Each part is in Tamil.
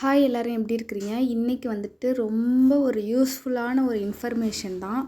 ஹாய் எல்லோரும் எப்படி இருக்கிறீங்க? இன்றைக்கி வந்துட்டு ரொம்ப ஒரு யூஸ்ஃபுல்லான ஒரு இன்ஃபர்மேஷன் தான்.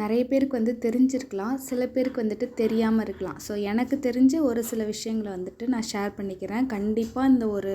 நிறைய பேருக்கு வந்து தெரிஞ்சிருக்கலாம். சில பேருக்கு வந்துட்டு தெரியாமல் இருக்கலாம். ஸோ எனக்கு தெரிஞ்ச ஒரு சில விஷயங்களை வந்துட்டு நான் ஷேர் பண்ணிக்கிறேன். கண்டிப்பாக இந்த ஒரு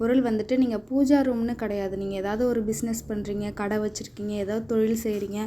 பொருள் வந்துட்டு நீங்கள் பூஜா ரூம்னு கிடையாது. நீங்கள் ஏதாவது ஒரு பிஸ்னஸ் பண்ணுறீங்க கடை வச்சுருக்கீங்க ஏதாவது தொழில் செய்கிறீங்க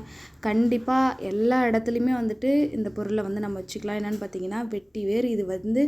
கண்டிப்பாக எல்லா இடத்துலையுமே வந்துட்டு இந்த பொருளை வந்து நம்ம வச்சுக்கலாம். என்னென்னு பார்த்தீங்கன்னா வெட்டி வேர் இது வந்து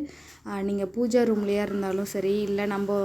நீங்கள் பூஜா ரூம்லேயே இருந்தாலும் சரி இல்லை நம்ம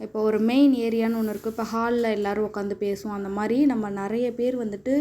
இப்போ ஒரு மெயின் ஏரியான்னு ஒன்று இருக்குது இப்போ ஹாலில் எல்லோரும் உட்காந்து பேசுவோம். அந்த மாதிரி நம்ம நிறைய பேர் வந்துட்டு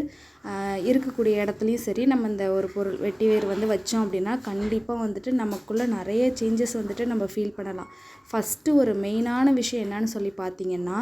இருக்கக்கூடிய இடத்துலையும் சரி நம்ம இந்த ஒரு பொருள் வெட்டி வேர் வந்து வச்சோம் அப்படின்னா கண்டிப்பாக வந்துட்டு நமக்குள்ளே நிறைய சேஞ்சஸ் வந்துட்டு நம்ம ஃபீல் பண்ணலாம். ஃபஸ்ட்டு ஒரு மெயினான விஷயம் என்னன்னு சொல்லி பார்த்தீங்கன்னா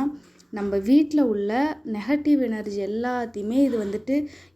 நம்ம வீட்டில் உள்ள நெகட்டிவ் எனர்ஜி எல்லாத்தையுமே இது வந்துட்டு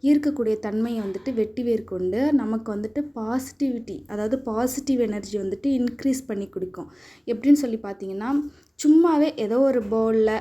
ஈர்க்கக்கூடிய தன்மையை வந்துட்டு வெட்டி வேர் கொண்டு நமக்கு வந்துட்டு பாசிட்டிவிட்டி அதாவது பாசிட்டிவ் எனர்ஜி வந்துட்டு இன்க்ரீஸ் பண்ணி கொடுக்கும். எப்படின்னு சொல்லி பார்த்தீங்கன்னா சும்மாவே ஏதோ ஒரு பவுலில்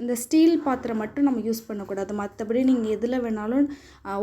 இந்த ஸ்டீல் பாத்திரம் மட்டும் நம்ம யூஸ் பண்ணக்கூடாது. மற்றபடி நீங்கள் எதில் வேணாலும்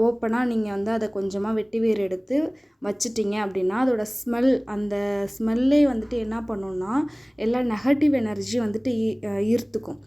ஓப்பனாக நீங்கள் வந்து அதை கொஞ்சமாக வெட்டி வேர் எடுத்து வச்சிட்டிங்க அப்படின்னா அதோடய ஸ்மெல் அந்த ஸ்மெல்லே வந்துட்டு என்ன பண்ணுன்னா எல்லா நெகட்டிவ் எனர்ஜி வந்துட்டு ஈ- ஈர்த்துக்கும்.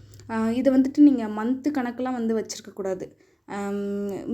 இதை வந்துட்டு நீங்கள் மந்த்து கணக்கெலாம் வந்து வச்சுருக்கக்கூடாது.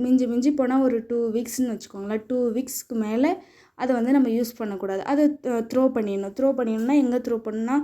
மிஞ்சி மிஞ்சி போனால் ஒரு டூ வீக்ஸ்னு வச்சுக்கோங்களேன். டூ வீக்ஸ்க்கு மேலே அதை வந்து நம்ம யூஸ் பண்ணக்கூடாது. அதை த்ரோ பண்ணிடணும். த்ரோ பண்ணிடணும்னா எங்கே த்ரோ பண்ணணும்னா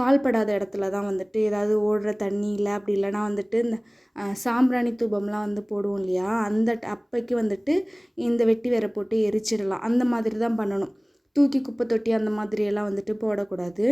கால்படாத இடத்துல தான் வந்துட்டு ஏதாவது ஓடுற தண்ணியில் அப்படி இல்லைனா வந்துட்டு இந்த சாம்பிராணி தூபம்லாம் வந்து போடுவோம் இல்லையா? அந்த ட- அப்பைக்கு வந்துட்டு இந்த வெட்டி வேற போட்டு எரிச்சிடலாம். அந்த மாதிரி தான் பண்ணணும். தூக்கி குப்பை தொட்டி அந்த மாதிரியெல்லாம் வந்துட்டு போடக்கூடாது.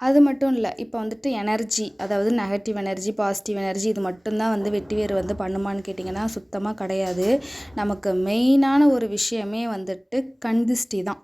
அது மட்டும் இல்லை இப்போ வந்துட்டு எனர்ஜி அதாவது நெகட்டிவ் எனர்ஜி பாசிட்டிவ் எனர்ஜி இது மட்டும்தான் வந்து வெட்டிவேர் வந்து பண்ணுமான்னு கேட்டிங்கன்னா சுத்தமாக கிடையாது. நமக்கு மெயினான ஒரு விஷயமே வந்துட்டு கண் திஷ்டி தான்.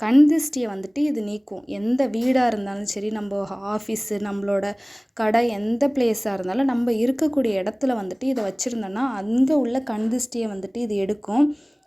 கண்திஷ்டியை வந்துட்டு இது நீக்கும். எந்த வீடாக இருந்தாலும் சரி நம்ம ஆஃபீஸு நம்மளோட கடை எந்த பிளேஸாக இருந்தாலும் நம்ம இருக்கக்கூடிய இடத்துல வந்துட்டு இதை வச்சுருந்தோன்னா அங்கே உள்ள கண்திஷ்டியை வந்துட்டு இது எடுக்கும்.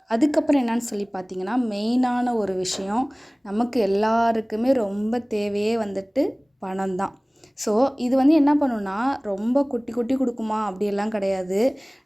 அதுக்கப்புறம் என்னன்னு சொல்லி பார்த்தீங்கன்னா மெயினான ஒரு விஷயம் நமக்கு எல்லாருக்குமே ரொம்ப தேவையே வந்துட்டு பணம் தான் ஸோ இது வந்து என்ன பண்ணுன்னா ரொம்ப குட்டி குட்டி கொடுக்குமா? அப்படியெல்லாம் கிடையாது.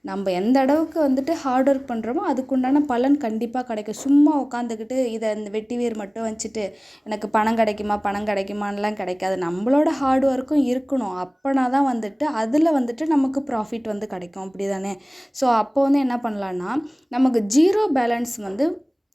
நம்ம எந்த அளவுக்கு வந்துட்டு ஹார்ட் ஒர்க் பண்ணுறோமோ அதுக்குண்டான பலன் கண்டிப்பாக கிடைக்கும். சும்மா உட்காந்துக்கிட்டு இதை இந்த வெட்டி வேர் மட்டும் வச்சுட்டு எனக்கு பணம் கிடைக்குமா பணம் கிடைக்குமான்லாம் கிடைக்காது. நம்மளோட ஹார்ட் ஒர்க்கும் இருக்கணும். அப்போனா தான் வந்துட்டு அதில் வந்துட்டு நமக்கு ப்ராஃபிட் வந்து கிடைக்கும். அப்படி தானே ஸோ அப்போ வந்து என்ன பண்ணலான்னா நமக்கு ஜீரோ பேலன்ஸ் வந்து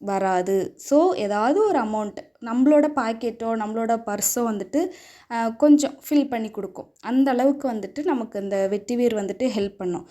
வராது. ஸோ ஏதாவது ஒரு அமௌண்ட் நம்மளோட பாக்கெட்டோ நம்மளோட பர்ஸோ வந்துட்டு கொஞ்சம் ஃபில் பண்ணி கொடுக்கும். அந்த அளவுக்கு வந்துட்டு நமக்கு இந்த வெட்டி வீர் வந்துட்டு ஹெல்ப் பண்ணும்.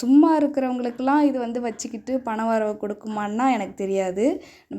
சும்மா இருக்கிறவங்களுக்கெல்லாம் இது வந்து வச்சுக்கிட்டு பண வரவு கொடுக்குமான்னா எனக்கு தெரியாது.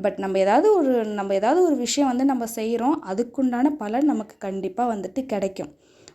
பட் நம்ம ஏதாவது ஒரு நம்ம ஏதாவது ஒரு விஷயம் வந்து நம்ம செய்கிறோம் அதுக்குண்டான பலன் நமக்கு கண்டிப்பாக வந்துட்டு கிடைக்கும்.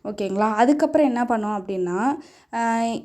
ஓகேங்களா? அதுக்கப்புறம் என்ன பண்ணோம் அப்படின்னா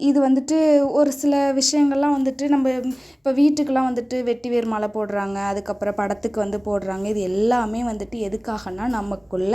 இது வந்துட்டு ஒரு சில விஷயங்கள்லாம் வந்துட்டு நம்ம இப்போ வீட்டுக்கெலாம் வந்துட்டு வெட்டி வேர் மாலை போடுறாங்க அதுக்கப்புறம் படத்துக்கு வந்து போடுறாங்க. இது எல்லாமே வந்துட்டு எதுக்காகனா நமக்குள்ள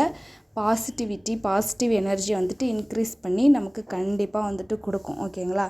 பாசிட்டிவிட்டி பாசிட்டிவ் எனர்ஜி வந்துட்டு இன்க்ரீஸ் பண்ணி நமக்கு கண்டிப்பாக வந்துட்டு கொடுக்கும். ஓகேங்களா?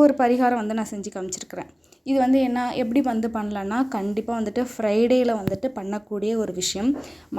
ஒரு பரிகாரம் வந்து நான் செஞ்சு காமிச்சிருக்கிறேன். இது வந்து என்ன எப்படி வந்து பண்ணலான்னா கண்டிப்பாக வந்துட்டு ஃப்ரைடேயில் வந்துட்டு பண்ணக்கூடிய ஒரு விஷயம்.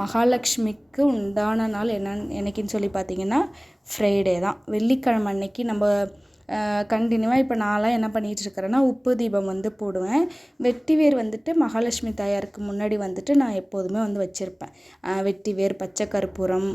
மகாலட்சுமிக்கு உண்டான நாள் என்னன்னு என்னைக்குன்னு சொல்லி பார்த்தீங்கன்னா ஃப்ரைடே தான். வெள்ளிக்கிழமை அன்னைக்கு நம்ம கண்டினியூவாக இப்போ நான்லாம் என்ன பண்ணிகிட்டு இருக்கிறேன்னா உப்பு தீபம் வந்து போடுவேன். வெட்டிவேர் வந்துட்டு மகாலட்சுமி தாயாருக்கு முன்னாடி வந்துட்டு நான் எப்போதுமே வந்து வச்சுருப்பேன். வெட்டிவேர் பச்சை கற்பூரம்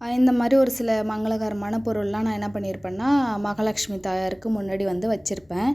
இந்த மாதிரி ஒரு சில மங்களகரமான பொருள்லாம் நான் என்ன பண்ணியிருப்பேன்னா மகாலட்சுமி தாயாருக்கு முன்னாடி வந்து வச்சுருப்பேன்.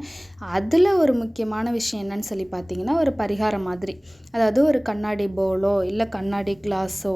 அதில் ஒரு முக்கியமான விஷயம் என்னன்னு சொல்லி பார்த்தீங்கன்னா ஒரு பரிகாரம் மாதிரி. அதாவது ஒரு கண்ணாடி போலோ இல்லை கண்ணாடி கிளாஸோ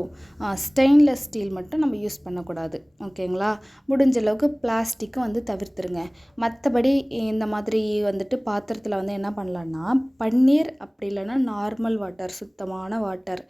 ஸ்டெயின்லெஸ் ஸ்டீல் மட்டும் நம்ம யூஸ் பண்ணக்கூடாது. ஓகேங்களா? முடிஞ்ச அளவுக்கு பிளாஸ்டிக்கும் வந்து தவிர்த்துருங்க. மற்றபடி இந்த மாதிரி வந்துட்டு பாத்திரத்தில் வந்து என்ன பண்ணலான்னா பன்னீர் அப்படி இல்லைன்னா நார்மல் வாட்டர் சுத்தமான வாட்டர்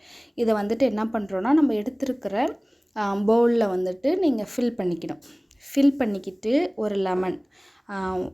இதை வந்துட்டு என்ன பண்ணுறோன்னா நம்ம எடுத்திருக்கிற பவுலில் வந்துட்டு நீங்கள் ஃபில் பண்ணிக்கணும். ஃபில் பண்ணிக்கிட்டு ஒரு லெமன்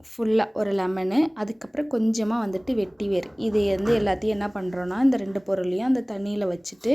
ஃபுல்லாக ஒரு லெமனு அதுக்கப்புறம் கொஞ்சமாக வந்துட்டு வெட்டி வேர். இது வந்து எல்லாத்தையும் என்ன பண்ணுறோன்னா இந்த ரெண்டு பொருளையும் அந்த தண்ணியில் வச்சுட்டு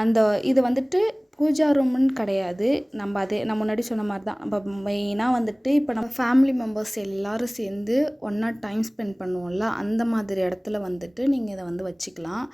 அந்த இது வந்துட்டு பூஜா ரூம்னு கிடையாது. நம்ம அதே நான் முன்னாடி சொன்ன மாதிரி தான். நம்ம மெயினாக வந்துட்டு இப்போ நம்ம ஃபேமிலி மெம்பர்ஸ் எல்லோரும் சேர்ந்து ஒன்றா டைம் ஸ்பெண்ட் பண்ணுவோம்ல அந்த மாதிரி இடத்துல வந்துட்டு நீங்கள் இதை வந்து வச்சுக்கலாம்.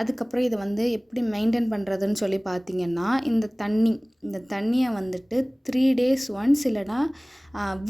அதுக்கப்புறம் இதை வந்து எப்படி மெயின்டைன் பண்ணுறதுன்னு சொல்லி பார்த்தீங்கன்னா இந்த தண்ணி இந்த தண்ணியை வந்துட்டு த்ரீ டேஸ் ஒன்ஸ் இல்லைனா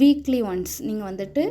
வீக்லி ஒன்ஸ் நீங்கள் வந்துட்டு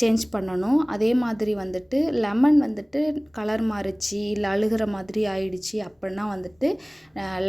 சேஞ்ச் பண்ணணும். அதே மாதிரி வந்துட்டு லெமன் வந்துட்டு கலர் மாறிச்சு இல்லை அழுகிற மாதிரி ஆயிடுச்சு அப்படின்னா வந்துட்டு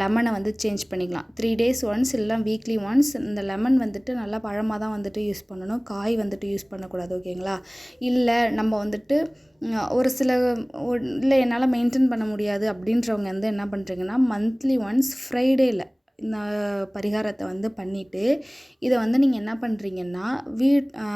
லெமனை வந்து சேஞ்ச் பண்ணிக்கலாம். த்ரீ டேஸ் ஒன்ஸ் இல்லை வீக்லி ஒன்ஸ் இந்த லெமன் வந்துட்டு நல்லா பழமாக தான் வந்துட்டு யூஸ் பண்ணணும். காய் வந்துட்டு யூஸ் பண்ணக்கூடாது ஓகேங்களா இல்லை நம்ம வந்துட்டு ஒரு சில இல்லை என்னால் மெயின்டைன் பண்ண முடியாது அப்படின்றவங்க வந்து என்ன பண்ணுறீங்கன்னா மந்த்லி ஒன்ஸ் ஃப்ரைடேயில் இந்த பரிகாரத்தை வந்து பண்ணிவிட்டு இதை வந்து நீங்கள் என்ன பண்ணுறீங்கன்னா வீ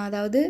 அதாவது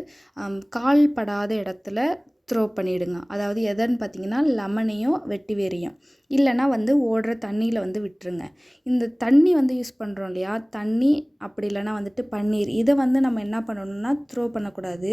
கால் படாத இடத்துல த்ரோ பண்ணிவிடுங்க அதாவது எதன்னு பார்த்தீங்கன்னா லெமனையும் வெட்டி வேரியும் இல்லைனா வந்து ஓடுற தண்ணியில் வந்து விட்டுருங்க. இந்த தண்ணி வந்து யூஸ் பண்ணுறோம் இல்லையா? தண்ணி அப்படி இல்லைனா வந்துட்டு பன்னீர். இதை வந்து நம்ம என்ன பண்ணணும்னா த்ரோ பண்ணக்கூடாது.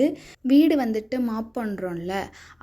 வீடு வந்துட்டு மாப் பண்ணுறோம்ல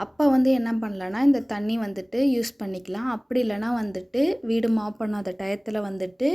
அப்போ வந்து என்ன பண்ணலன்னா இந்த தண்ணி வந்துட்டு யூஸ் பண்ணிக்கலாம். அப்படி இல்லைனா வந்துட்டு வீடு மாப் பண்ணாத டயத்தில் வந்துட்டு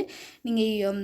நீங்கள்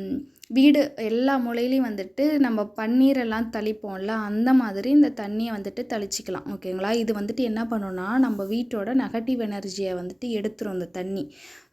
வீடு எல்லா மூலையிலையும் வந்துட்டு நம்ம பன்னீரெல்லாம் தெளிப்போம்ல அந்த மாதிரி இந்த தண்ணியை வந்துட்டு தெளிச்சிக்கலாம். ஓகேங்களா? இது வந்துட்டு என்ன பண்ணுன்னா நம்ம வீட்டோட நெகட்டிவ் எனர்ஜியை வந்துட்டு எடுத்துரும் இந்த தண்ணி.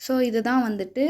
ஸோ இதுதான் வந்துட்டு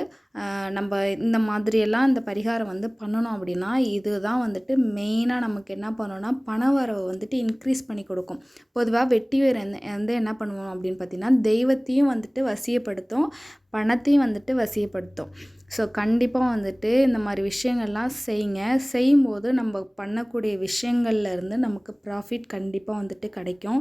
நம்ம இந்த மாதிரியெல்லாம் இந்த பரிகாரம் வந்து பண்ணணும் அப்படின்னா இதுதான் வந்துட்டு மெயினாக நமக்கு என்ன பண்ணணும்னா பணவரவை வந்துட்டு இன்க்ரீஸ் பண்ணி கொடுக்கும். பொதுவாக வெட்டி வேறு வந்து என்ன பண்ணுவோம் அப்படின்னு பார்த்தீங்கன்னா தெய்வத்தையும் வந்துட்டு வசியப்படுத்தும் பணத்தையும் வந்துட்டு வசியப்படுத்தும். ஸோ கண்டிப்பாக வந்துட்டு இந்த மாதிரி விஷயங்கள்லாம் செய்யுங்க செய்யும்போது நம்ம பண்ணக்கூடிய விஷயங்கள்லேருந்து நமக்கு ப்ராஃபிட் கண்டிப்பாக வந்துட்டு கிடைக்கும்.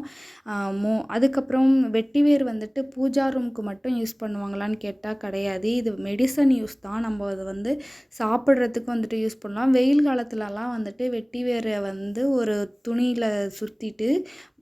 மோ அதுக்கப்புறம் வெட்டிவேர் வந்துட்டு பூஜா ரூமுக்கு மட்டும் யூஸ் பண்ணுவாங்களான்னு கேட்டால் கிடையாது. இது மெடிசன் யூஸ் தான். நம்ம அதை வந்து சாப்பிட்றதுக்கு வந்துட்டு யூஸ் பண்ணலாம். வெயில் காலத்துலலாம் வந்துட்டு வெட்டிவேரை வந்து ஒரு துணியில் சுற்றிட்டு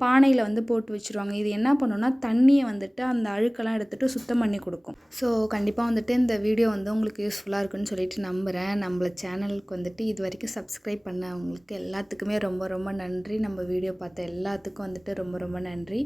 பானையில் வந்து போட்டு வச்சுருவாங்க. இது என்ன பண்ணுன்னா தண்ணியை வந்துட்டு அந்த அழுக்கெல்லாம் எடுத்துகிட்டு சுத்தம் பண்ணி கொடுக்கும். ஸோ கண்டிப்பாக வந்துட்டு இந்த வீடியோ வந்து உங்களுக்கு யூஸ்ஃபுல்லாக இருக்குன்னு சொல்லிட்டு நம்புகிறேன் நம்மள சேனலுக்கு வந்துட்டு இது வரைக்கும் சப்ஸ்கிரைப் பண்ண அவங்களுக்கு எல்லாத்துக்குமே ரொம்ப ரொம்ப நன்றி. நம்ம வீடியோ பார்த்த எல்லாத்துக்கும் வந்துட்டு ரொம்ப ரொம்ப நன்றி.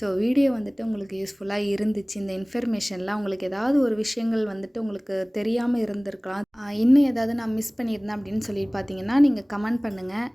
ஸோ வீடியோ வந்துட்டு உங்களுக்கு யூஸ்ஃபுல்லாக இருந்துச்சு. இந்த இன்ஃபர்மேஷன்லாம் உங்களுக்கு ஏதாவது ஒரு விஷயங்கள் வந்துட்டு உங்களுக்கு தெரியாமல் இருந்திருக்கலாம். இன்னும் ஏதாவது நான் மிஸ் பண்ணியிருந்தேன் அப்படின்னு சொல்லி பார்த்தீங்கன்னா நீங்கள் கமெண்ட் பண்ணுங்கள்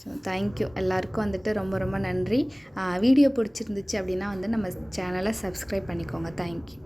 ஸோ தேங்க்யூ எல்லாருக்கும் வந்துட்டு ரொம்ப ரொம்ப ரொம்ப நன்றி. வீடியோ பிடிச்சிருந்துச்சு அப்படின்னா வந்து நம்ம சேனலை சப்ஸ்கிரைப் பண்ணிக்கோங்க. தேங்க்யூ